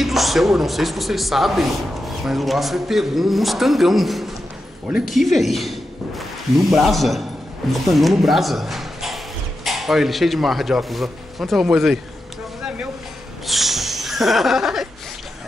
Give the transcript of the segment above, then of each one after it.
Gente do céu, eu não sei se vocês sabem, mas o Afra pegou um Mustangão. Olha aqui, velho. No brasa. Mustangão no brasa. Olha ele, cheio de marra de óculos, ó. Quantos arrumos aí? é meu.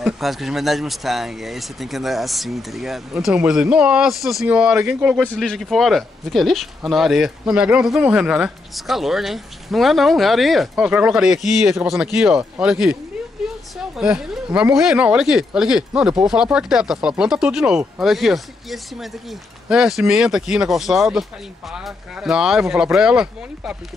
é causa que a de Mustang, aí você tem que andar assim, tá ligado? Quantos arrumos aí? Nossa senhora, quem colocou esse lixo aqui fora? Isso aqui é lixo? Ah, não, areia. Não, minha grama tá tudo morrendo já, né? Esse calor, né? Não é não, é areia. Ó, os caras colocam areia aqui, aí fica passando aqui, ó. Olha aqui. Meu Deus do céu, vai É. vai morrer, não, olha aqui, olha aqui. Não, depois eu vou falar pro arquiteta, fala, planta tudo de novo. Olha aqui, ó. Esse, e esse cimento aqui? É, cimento aqui na calçada. Pra limpar, cara. Não, eu vou quero falar pra ela. Vão limpar, porque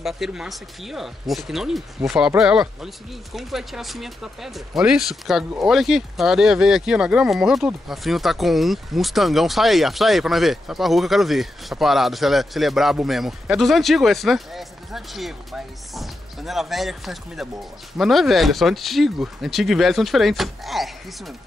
bateram massa aqui, ó. Vou- Isso aqui não limpa. Vou falar pra ela. Olha isso aqui. Como vai tirar o cimento da pedra? Olha isso, cag- olha aqui. A areia veio aqui na grama, morreu tudo. A Frinho tá com um Mustangão. Sai aí, ó, sai aí pra nós ver. Sai pra rua que eu quero ver essa parada, se, ela é, se ele é brabo mesmo. É dos antigos esse, né? É, é dos antigos, mas panela velha que faz comida boa. Mas não é velho, é só antigo. Antigo e velho são diferentes. É, isso mesmo.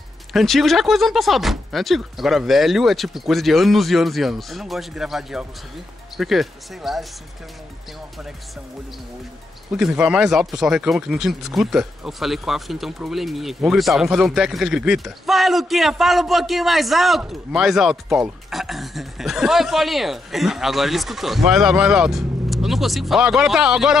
Antigo já é coisa do ano passado. É antigo. Agora velho é tipo coisa de anos e anos e anos. Eu não gosto de gravar de óculos, sabia? Por quê? Eu sei lá, eu sinto que eu não tenho uma conexão olho no olho. Porque você tem que falar mais alto, o pessoal reclama que não te escuta. Eu falei com o Afrin tem um probleminha aqui. Vamos gritar, Sabe? vamos fazer um técnica de grita. Vai, Luquinha, fala um pouquinho mais alto. Mais alto, Paulo. Oi, Paulinho! Agora ele escutou. Mais alto, mais alto. Eu não consigo Ó, falar. agora tão tá, agora,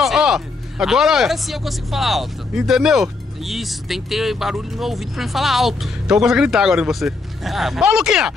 ó. Agora, Agora sim eu consigo falar alto. entendeu? Isso, tem que ter barulho no meu ouvido pra me falar alto. Então eu consigo gritar agora em você. Ah, mas Ó, Luquinha!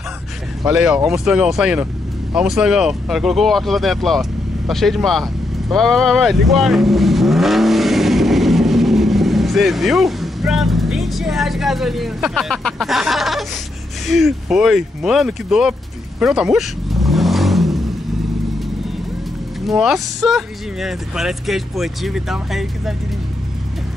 Olha aí, ó, ó o Mustangão saindo. Ó o Mustangão. Ela colocou o óculos lá dentro, lá, ó. Tá cheio de marra. Vai, vai, vai, vai, liga o ar. Você viu? Pronto, 20 reais de gasolina. Foi. Mano, que dope. O pneu tá murcho? Nossa! Dirigimento, parece que é esportivo e tal, mas ele que sabe dirigir.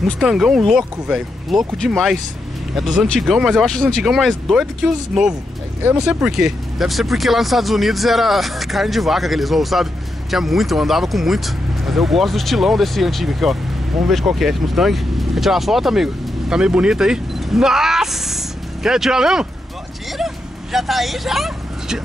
Mustangão louco, velho. Louco demais. É dos antigão, mas eu acho os antigão mais doido que os novos. Eu não sei porquê. Deve ser porque lá nos Estados Unidos era carne de vaca aqueles voos, sabe? Tinha muito, eu andava com muito. Mas eu gosto do estilão desse antigo aqui, ó. Vamos ver de qual que é esse Mustang. Quer tirar uma foto, amigo? Tá meio bonito aí. Nossa! Quer tirar mesmo? Tira? Já tá aí já?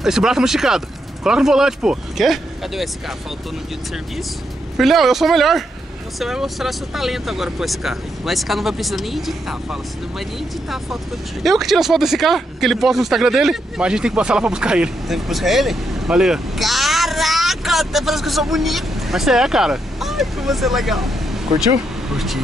Esse braço tá muito esticado. Coloca no volante, pô. Quer? cadê o SK? Faltou no dia de serviço? Filhão, eu sou melhor. Você vai mostrar seu talento agora pro SK. O SK não vai precisar nem editar, fala. Você não vai nem editar a foto que eu tiro. Eu que tiro as fotos desse carro, que ele posta no Instagram dele. Mas a gente tem que passar lá pra buscar ele. Tem que buscar ele? Olha aí. ó. Caraca, até parece que eu sou bonito. Mas você é, cara. Ai, como você é legal. Curtiu? Curti.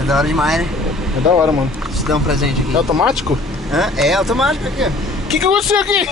É da hora demais, né? É da hora, mano. Deixa eu dar um presente aqui. É automático? Hã? É automático aqui. ó. O que, que aconteceu aqui?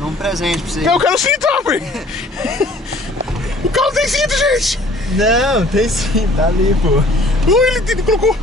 Um presente pra você. Eu quero cinto, Alfred! o carro tem cinto, gente! Não, tem sim, tá ali, pô. Ui, ele, ele colocou.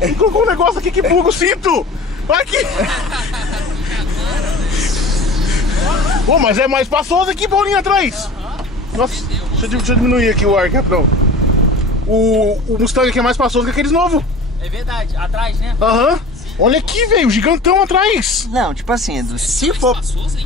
Ele colocou um negócio aqui que buga o cinto! Olha aqui! Pô, mas é mais espaçoso aqui, Paulinho, atrás! Nossa, deixa eu, deixa eu diminuir aqui o ar, rapidão. O, o Mustang aqui é mais espaçoso que aqueles novos. É verdade, atrás, né? Aham. Olha aqui, velho, gigantão atrás. Não, tipo assim, Edu, se for.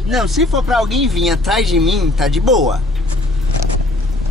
Não, se for pra alguém vir atrás de mim, tá de boa.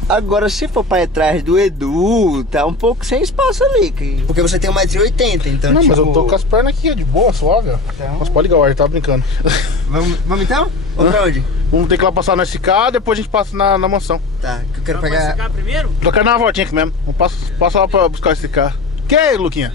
Agora, se for pra ir atrás do Edu, tá um pouco sem espaço ali. que- Porque você tem 1,80m, então. Não, tipo... mas eu tô com as pernas aqui, ó, de boa, suave, ó. Então- Mas pode ligar o ar, tá brincando. Vamos, vamos então? Ou pra onde? Vamos ter que ir lá passar no SK, depois a gente passa na, na mansão. Tá, que eu quero Vai pegar. ficar primeiro? Eu quero dar uma voltinha aqui mesmo. Vamos passar, passar lá pra buscar esse carro. Que aí, Luquinha?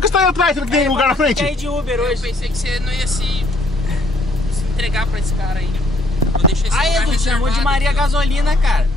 Por que você tá aí atrás? Você não tem lugar na frente? de Uber Eu hoje? pensei que você não ia se, se entregar pra esse cara aí. Vou deixar esse Aí, Edu, chamou de Maria. Gasolina, cara.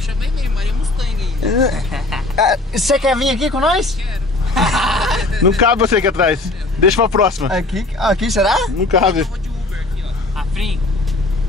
Chamei mesmo, Maria Mustang aí. Ah, você quer vir aqui com nós? Quero. Não cabe você aqui atrás. Deixa pra próxima. Aqui, aqui será? Não cabe. Eu vou de Uber aqui, ó. Afrim,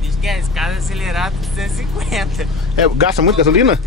esquece, casa acelerado 250. É, gasta muito gasolina?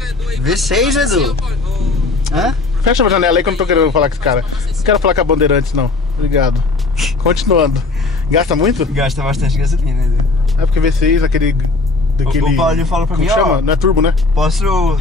V6, Edu. Hã? Fecha a janela aí que eu não tô querendo falar com esse cara. Não quero falar com a Bandeirantes, não. Obrigado. Continuando. Gasta muito? Gasta bastante gasolina, Edu. É porque V6, aquele. Daquele. O Paulinho falou pra mim, chama? ó. Não é turbo, né? Posso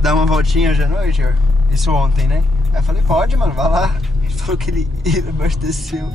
dar uma voltinha hoje à noite? Isso ontem, né? Aí eu falei, pode, mano, vai lá. Ele falou que ele, ele abasteceu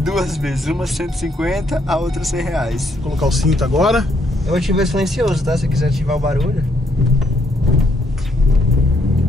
duas vezes, uma 150, a outra 100 reais. Vou colocar o cinto agora. Eu ativei silencioso, tá? Se quiser ativar o barulho,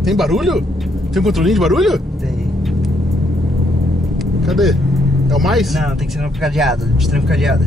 Tem barulho? Tem um controlinho de barulho? tem. Cadê? É o mais? Não, tem que ser no cadeado, de tranco cadeado.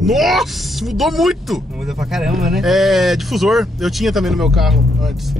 Nossa, mudou muito! Muda pra caramba, né? É, difusor. Eu tinha também no meu carro antes.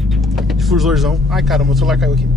Difusorzão. Ai, caramba, o celular caiu aqui.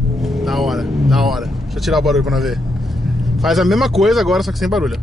Da hora, da hora. Deixa eu tirar o barulho pra nós ver. Faz a mesma coisa agora, só que sem barulho.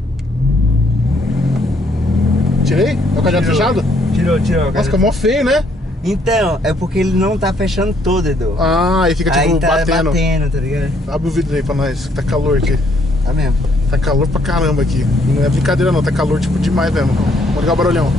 Tirei? É o cadeado Tirou. fechado? Tirou, tirou. Nossa, fica mó feio, né? Então, é porque ele não tá fechando todo, Edu. Ah, aí fica tipo Aí tá batendo. batendo, tá ligado? Abre o vidro aí pra nós, que tá calor aqui. Tá mesmo. Tá calor pra caramba aqui. Não é brincadeira não, tá calor tipo demais mesmo. Vamos ligar o barulhão.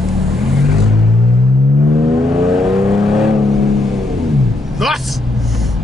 Nossa!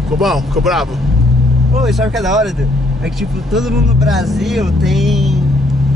Ficou bom, ficou bravo. Pô, e sabe o que é da hora, Edu? É que, tipo, todo mundo no Brasil tem.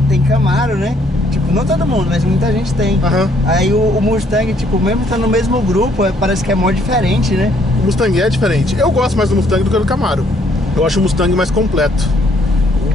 tem Camaro, né? Tipo, não todo mundo, mas muita gente tem. Aham. Aí o, o Mustang, tipo, mesmo tá no mesmo grupo, é- parece que é mó diferente, né? O Mustang é diferente. Eu gosto mais do Mustang do que do Camaro. Eu acho o Mustang mais completo.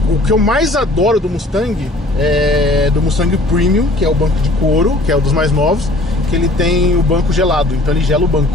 O, o que eu mais adoro do Mustang é do Mustang Premium, que é o banco de couro, que é o dos mais novos, que ele tem o banco gelado, então ele gela o banco.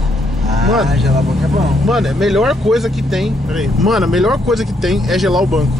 Ah, Mano. gelar a boca é bom. Mano, é a melhor coisa que tem. Peraí. Mano, a melhor coisa que tem é gelar o banco.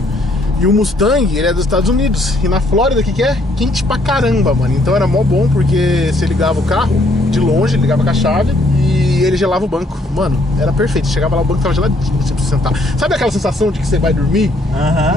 E o Mustang, ele é dos Estados Unidos. E na Flórida, o que, que é? Quente pra caramba, mano. Então era mó bom, porque você ligava o carro de longe, ligava com a chave e ele gelava o banco. Mano, era perfeito. Chegava lá, o banco tava geladinho, você precisa sentar. Sabe aquela sensação de que você vai dormir?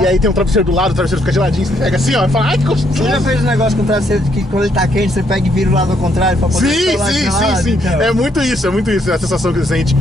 E aí tem um travesseiro do lado, o travesseiro fica geladinho, você pega assim, ó, e fala, ai que Você já gostoso. fez um negócio com o travesseiro que quando ele tá quente, você pega e vira o lado ao contrário pra poder Sim, sim, sim, sim. Então. É muito isso, é muito isso. É a sensação que você sente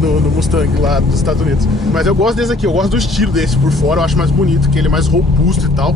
no, no Mustang lá dos Estados Unidos. Mas eu gosto desse aqui, eu gosto do estilo desse por fora, eu acho mais bonito, que ele é mais robusto e tal.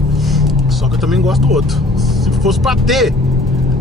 Só que eu também gosto do outro. Se fosse pra ter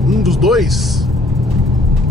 um dos dois,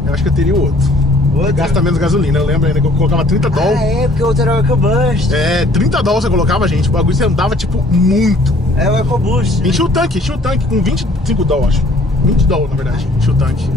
eu acho que eu teria o outro. Outro? Gasta menos gasolina, eu lembro ainda que eu colocava 30 Ah, dólares. é, porque o outro era o EcoBoost. É, 30 dólares você colocava, gente. O bagulho você andava, tipo, muito. É, o EcoBoost. Enchia o tanque, enchia o tanque com 25 dólares, acho. 20 dólares, na verdade, enchia o tanque.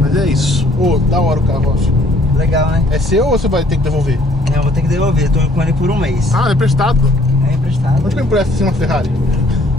Mas é isso. Ô, da hora o carro, acho. Legal, né? É seu ou você vai ter que devolver? Eu vou ter que devolver, tô com ele por um mês. Ah, é emprestado. É emprestado. Onde que eu empresto assim uma Ferrari?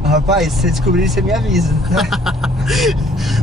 Rapaz, se você descobrir, você me avisa.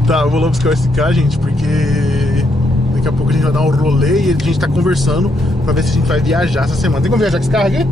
Tá, eu vou lá buscar esse carro, gente, porque daqui a pouco a gente vai dar um rolê e a gente tá conversando pra ver se a gente vai viajar essa semana. Tem como viajar com esse carro aqui?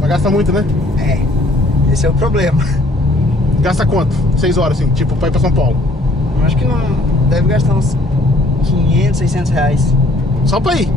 Mas gasta muito, né? é, esse é o problema. Gasta quanto? Seis horas, assim, tipo, pra ir pra São Paulo. Eu Acho que não deve gastar uns 500, 600 reais. Só pra ir.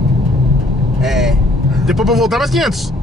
É. Depois pra voltar mais 500.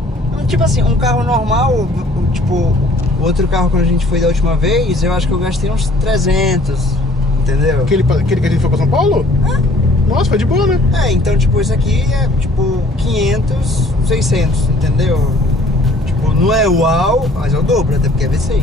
Tipo assim, um carro normal, tipo, o outro carro quando a gente foi da última vez, eu acho que eu gastei uns 300, entendeu? Aquele, aquele que a gente foi pra São Paulo? Nossa, foi de boa, né? É, então, tipo, isso aqui é, tipo, 500, 600, entendeu? Tipo, não é uau, mas é o dobro, até porque é V6.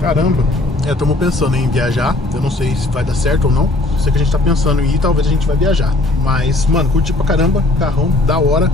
Caramba. É, estamos pensando em viajar. Eu não sei se vai dar certo ou não. Sei que a gente tá pensando em ir, talvez a gente vai viajar. Mas, mano, curti pra caramba. Carrão da hora.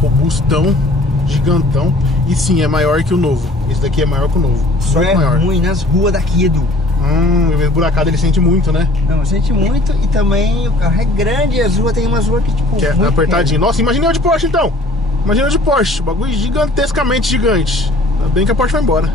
Robustão, gigantão. E sim, é maior que o novo. Esse daqui é maior que o novo. Só Muito é maior. ruim nas ruas daqui, Edu. Hum, o buracado ele sente muito, né? Não, sente muito e também o carro é grande e as ruas tem umas ruas que, tipo, Que é apertadinho. Nossa, imagina eu de Porsche então. Imagina eu de Porsche. O bagulho gigantescamente gigante. Ainda bem que a Porsche foi embora.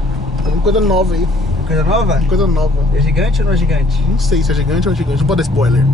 Tá uma coisa nova aí. Coisa nova? Coisa nova. É gigante ou não é gigante? Não sei se é gigante ou é gigante. Não pode dar spoiler.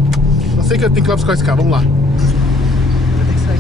Só sei que eu tenho que ir lá buscar esse carro. Vamos lá. Que sair.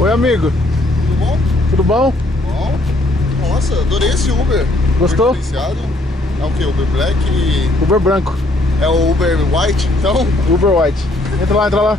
Oi, amigo. Tudo bom? Tudo bom? Bom. Nossa, adorei esse Uber. Gostou? Uber. É o que? Uber Black e... Uber branco. É o Uber White, então? Uber white. Entra lá, entra lá.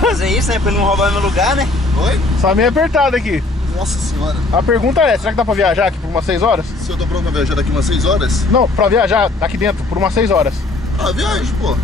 Fazer isso, né? Pra não roubar meu lugar, né? Oi? Só meio apertado aqui. Nossa senhora. A pergunta é, será que dá pra viajar aqui por umas 6 horas? Se eu tô pronto pra viajar daqui umas 6 horas, Não, pra viajar aqui dentro por umas 6 horas. ah, viajo, pô.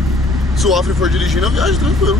Se o Afri for dirigindo, eu viajo tranquilo.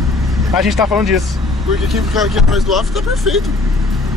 A gente tá falando disso. Porque quem ficar aqui atrás do Afri tá perfeito.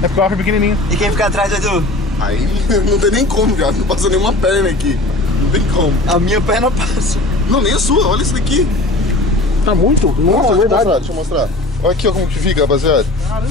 É porque o Afro é pequenininho. E quem fica atrás do Edu? Aí não tem nem como, viado. Não passa nenhuma perna aqui. Não tem como. A minha perna passa. Não, nem a sua. Olha isso daqui. Tá muito? Nossa, deixa eu mostrar, deixa eu mostrar. Olha aqui ó, como que fica, rapaziada. Caramba.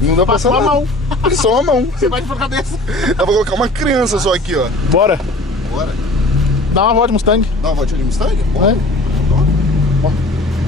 Não dá pra Passa passar uma nada. mão. É só uma mão. Você vai de cabeça. Dá pra colocar uma criança só aqui, ó. Bora. Bora. Dá uma volta de Mustang. Dá uma voltinha de Mustang? É. Bora.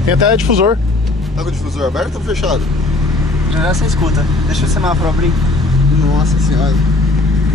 Tem até difusor. Tá com o difusor aberto ou fechado? Já já você escuta. Deixa o semáforo abrir. Nossa senhora.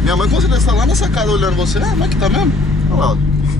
Minha mãe certeza tá lá na sacada olhando você. Ah, mas que tá mesmo? Olha lá.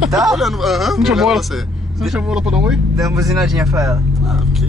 Tá? olhando, aham, Não chamou olhando ela? você. Você não chamou ela pra dar um oi? Deu uma buzinadinha pra ela. Ah, porque...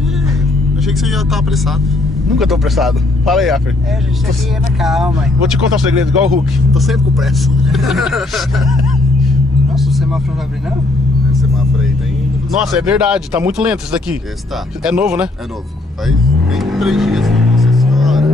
Achei que você já tá apressado. Nunca tô apressado. Fala aí, Afri. É, a gente tem que ir na calma. Vou te contar um segredo, igual o Hulk. Tô sempre com pressa. Nossa, o semáforo não vai abrir, não? É, esse semáforo aí tá tem... Nossa, é verdade. Tá muito lento esse daqui. Esse tá. É novo, né? É novo. Faz bem três dias. Nossa senhora.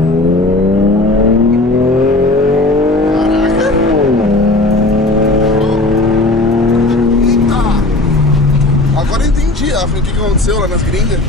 Afri, o que, que aconteceu lá nas gringas?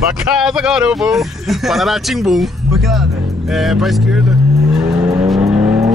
Pra casa agora eu vou. Pararatimbum. Por que lado? É, pra esquerda.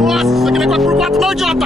Nossa, isso aqui não é 4x4 não, idiota!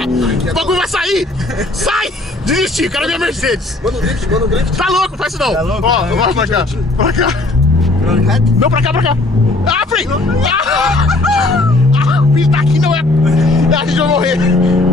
O bagulho vai sair! Sai! Desisti, quero minha Mercedes. Manda um drift, manda um drift. Tá louco, faz isso não. Tá louco? Ó, vamos pra cá. Pra cá. Não, pra cá, pra cá. Ah, Frei! Ah, ah, o filho tá aqui, não é. Ah, a gente vai morrer.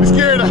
Esquerda.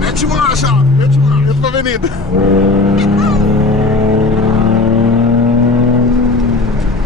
Mete marcha, mete marcha. Eu tô pra avenida.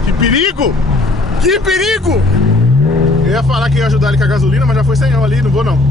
Que perigo! Que perigo! Eu ia falar que ia ajudar ele com a gasolina, mas já foi sem ali, não vou não.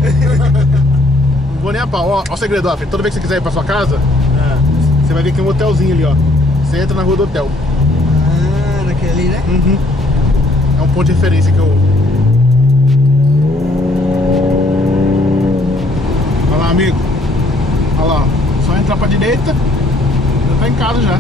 Não vou nem a pau. Ó, ó o segredo, ó, filho. Toda vez que você quiser ir pra sua casa, você vai ver que tem um hotelzinho ali, ó. Você entra na rua do hotel. Ah, naquele ali, né? É um ponto de referência que eu. Olha lá, amigo. Olha lá, só entrar pra direita, já tá em casa já.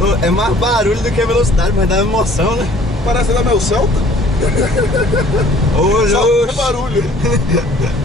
Ô, É mais barulho do que a velocidade, mas dá emoção, né? Parece da meu Celta. Hoje, Só hoje. barulho.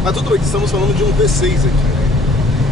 Mas tudo bem, que estamos falando de um V6 aqui.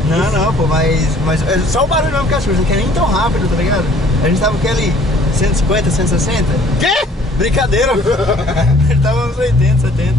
Não, não, pô, mas, mas é só o barulho mesmo que eu acho, não é nem tão rápido, tá ligado? A gente tava com ali 150, 160. Quê? Brincadeira! Ele tava uns 80, 70.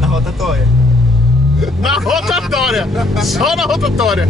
Na rotatória. Na rotatória! Só na rotatória!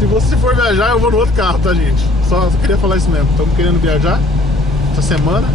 Se você for viajar, eu vou no outro carro, tá, gente? Só, só queria falar isso mesmo. Estamos querendo viajar essa semana.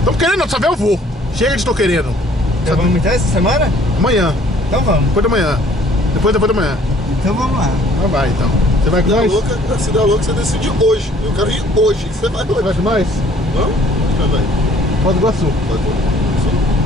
Estamos querendo, não, só ver eu vou. Chega de tô querendo. Então vamos então essa semana? Amanhã, Então vamos. depois da manhã. Depois, depois da manhã. Então vamos lá. Vai, vai então. Você vai com Se der nós? louca, se der louca, você decide hoje. Eu quero ir hoje. Você vai Você hoje. vai com nós? Não? Você vai. Foz do Iguaçu.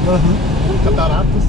Pode. Cataratas.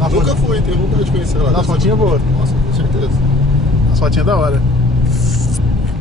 Na Nunca fui, tenho vontade de conhecer lá. Na fotinha boa. Nossa, com certeza. As fotinhas da hora.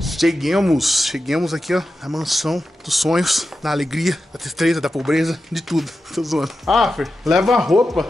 Cheguemos, chegamos aqui, ó, na mansão dos sonhos, na alegria, da tristeza, da pobreza, de tudo. Tô zoando. Ah, Fer, leva a roupa.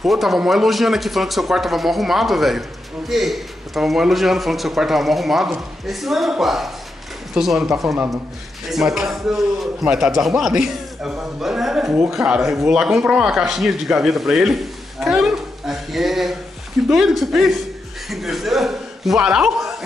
Pô, tava mó elogiando aqui, falando que seu quarto tava mó arrumado, velho. O quê? Eu tava mó elogiando, falando que seu quarto tava mó arrumado. Esse não é meu quarto. Tô zoando, não tá falando nada, não. Esse Mas, é o quarto do. mas tá desarrumado, hein? É o quarto do banana. Pô, cara, eu vou lá comprar uma caixinha de gaveta pra ele. Cara, Aqui é. que doido que você fez? Gostou? Um varal?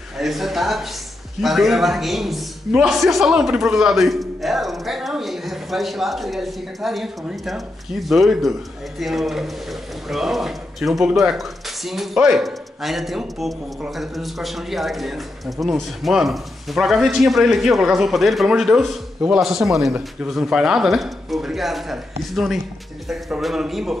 Aí os setups. Que para gravar games. Nossa, e essa lâmpada improvisada aí? É, um carnão. E aí o refresh lá, tá ligado? Ele fica clarinho, fica bonitão. Que doido. Aí tem o. O chroma. Tira um pouco do eco. Sim. Oi! Ainda tem um pouco. Vou colocar depois nos colchão de ar aqui dentro. É pronúncia. Mano, vou comprar uma gavetinha pra ele aqui, ó, colocar as roupas dele, pelo amor de Deus. Eu vou lá essa semana ainda. Porque você não faz nada, né? Pô, obrigado, cara. E esse drone aí? Sempre tá com problema no gimbal,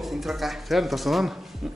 tem que trocar. Sério, não tá funcionando?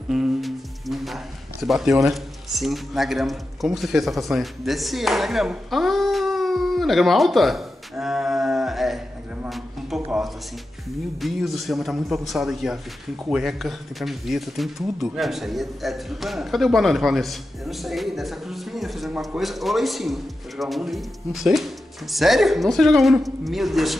Não tá. Você bateu, né? Sim, na grama. Como você fez essa façanha? Desci na grama. Ah, na grama alta? Ah, é, na grama um pouco alta, assim. Meu Deus do céu, mas tá muito bagunçado aqui, Aff. Tem cueca, tem camiseta, tem tudo. Não, isso aí é, é tudo banana. Cadê o banana falando nisso? Eu não sei, deve estar com os meninos fazer alguma coisa. Ou lá em cima. Vou jogar um ali. Não sei. Sério? Não sei jogar Uno. Meu Deus, deixa eu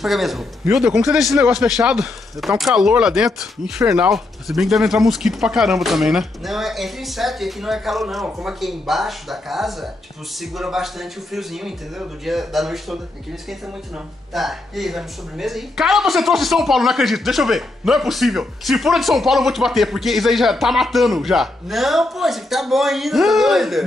pegar minhas roupas. Meu Deus, como você deixa esse negócio fechado? Tá um calor lá dentro. Infernal. Se bem que deve entrar mosquito pra caramba também, né? Não, é entre inseto e aqui não é calor não. Como aqui é embaixo da casa, tipo, segura bastante o friozinho, entendeu? Do dia, da noite toda. Aqui não esquenta muito não. Tá, e aí, vamos sobremesa aí? Caramba, você trouxe São Paulo, não acredito. Deixa eu ver. Não é possível. Se for de São Paulo, eu vou te bater, porque isso aí já tá matando já. Não, pô, isso aqui tá bom ainda, tá Ah, doido?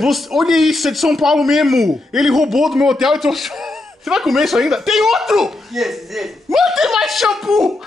você- olha isso, é de São Paulo mesmo. Ele roubou do meu hotel e trouxe. Você vai comer isso ainda? Tem outro! E esses, esses? Mano, tem mais shampoo!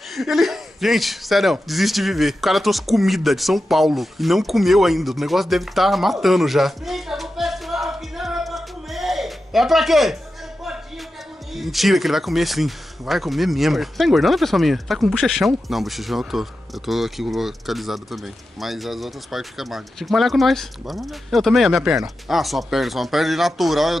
Ele. Gente, sério, desiste de viver. O cara trouxe comida de São Paulo e não comeu ainda. O negócio deve estar matando já. Explica pro pessoal que não é pra comer. É pra quê? Eu quero potinho que é bonito. Mentira, que ele vai comer sim. Vai comer mesmo. Você tá engordando, pessoal minha? Tá com bochechão. Não, bochechão eu tô. Eu tô aqui localizado também. Mas as outras partes ficam magras. Tinha que malhar com nós. Vai malhar. Eu também, a minha perna. Ah, sua perna. Sua perna natural é o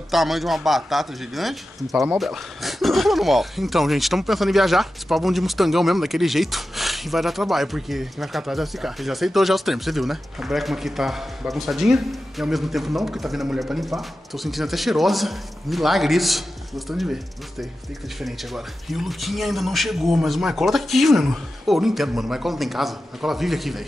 tamanho de uma batata gigante. Não fala mal dela. Não tô falando mal. Então, gente, estamos pensando em viajar. Esse pau vão de mustangão mesmo, daquele jeito. E vai dar trabalho, porque quem vai ficar atrás vai ficar. Ele já aceitou já os termos, você viu, né? A Breckman aqui tá bagunçadinha. E ao mesmo tempo não, porque tá vindo a mulher pra limpar. Tô sentindo até cheirosa. Milagre isso. Gostando de ver. Gostei. Tem que tá diferente agora. E o Luquinha ainda não chegou, mas o Marcola tá aqui, mano. Ô, eu não entendo, mano. O Marcola não tem casa. O Marcola vive aqui, velho.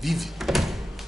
Vive.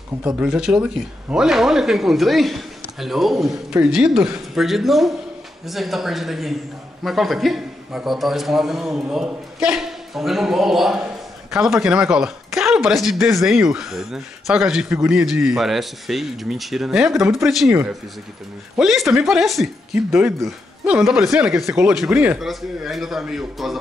O computador ele já tirou daqui. Olha, olha que eu encontrei. Hello? Perdido. Tô perdido não. E você que tá perdido aqui? O Marcola tá aqui? Marcos talvez estão lá vendo o LOL. Quê? Estão vendo o LOL lá. Casa pra quê, né, Marcola? Cara, parece de desenho. Doido, né? Sabe aquela de figurinha de. Parece feio, de mentira, né? É, porque tá muito pretinho. Eu fiz aqui também. Olha isso, também parece. Que doido. Mano, não tá parecendo aquele que você colou de figurinha? Parece que ainda tá meio por causa da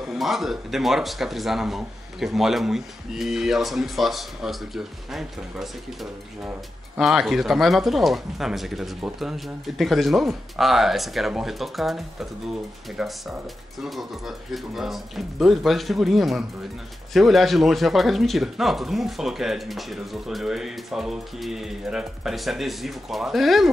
pomada Demora pra cicatrizar na mão, porque molha muito. e ela sai muito fácil. Olha essa daqui, ó. Ah, então, agora esse aqui tá já... Ah, aqui já tá mais natural. ó. Ah, mas aqui tá desbotando já. Ele tem cadê de novo? Ah, essa aqui era bom retocar, né? Tá tudo regaçado. Você não colocou retocar essa? Que doido, parece de figurinha, mano. Doido, né? Se eu olhar de longe, você vai falar que é de mentira. Não, todo mundo falou que é de mentira. Os outros olhou e falou que era parecia adesivo colado. É, meu,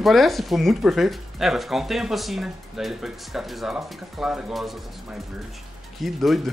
parece. Ficou muito perfeito. É, vai ficar um tempo assim, né? Daí depois que cicatrizar ela fica clara, igual as outras mais verde. Que doido.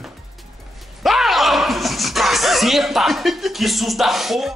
Caceta! que susto da porra!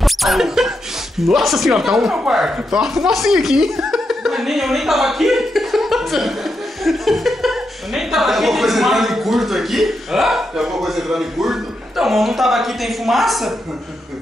Nossa senhora, tá, um, tá uma fumacinha aqui, hein? Mas nem, eu nem tava aqui! Eu nem tava aqui, Tem tem alguma coisa fumaça. entrando em curto aqui? Hã? Tem alguma coisa entrando em curto? Então, mas eu não tava aqui, tem fumaça?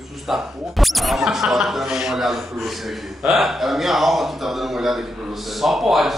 Susto da porra. A alma que tava dando uma olhada por você aqui. Hã? Era a minha alma que tava dando uma olhada aqui por você. Só pode.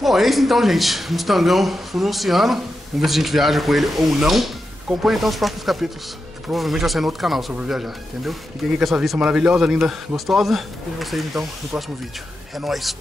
Bom, é isso então, gente. Mustangão fununciano. Vamos ver se a gente viaja com ele ou não. Acompanhe então os próximos capítulos. Que provavelmente vai sair no outro canal for viajar, entendeu? Fiquem aqui com essa vista maravilhosa, linda, gostosa. Vejo vocês então no próximo vídeo. É nóis!